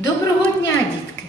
Доброго дня, дітки!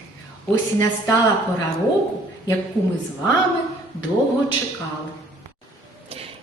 Ось і настала пора року, яку ми з вами довго чекали.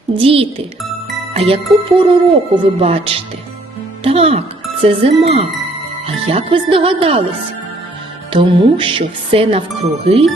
Діти, а яку пору року ви бачите? Так, це зима. А як ви здогадались? Тому що все навкруги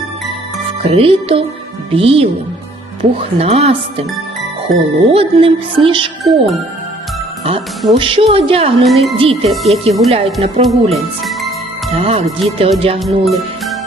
вкрито білим, пухнастим, холодним сніжком. А во що одягнені діти, які гуляють на прогулянці? Так, діти одягнули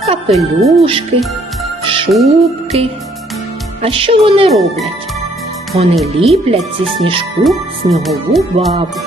капелюшки, шубки. А що вони роблять? Вони ліплять зі сніжку снігову бабу.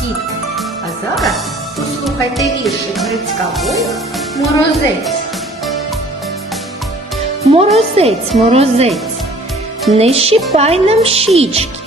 Дітки, а зараз послухайте віршик Грицька Воля Морозець. Морозець, морозець, не щіпай нам щічки,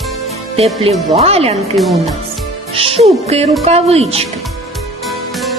теплі валянки у нас, шубки й рукавички.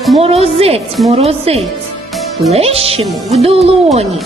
Морозець, морозець, плещемо в долоні,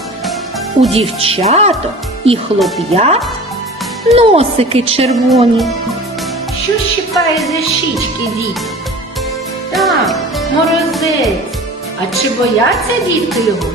у дівчаток і хлоп'ят носики червоні. Що щипає за щічки діти? Так, морозець. А чи бояться дітки його?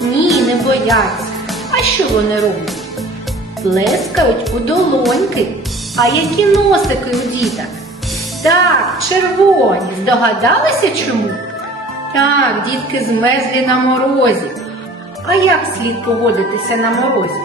Ні, не бояться. А що вони роблять? Плескають у долоньки. А які носики у діток? Так, червоні. Здогадалися чому? Так, дітки змерзлі на морозі. А як слід поводитися на морозі?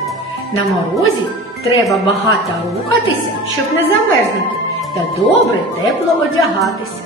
На морозі треба багато рухатися, щоб не замерзнути, та добре тепло одягатися.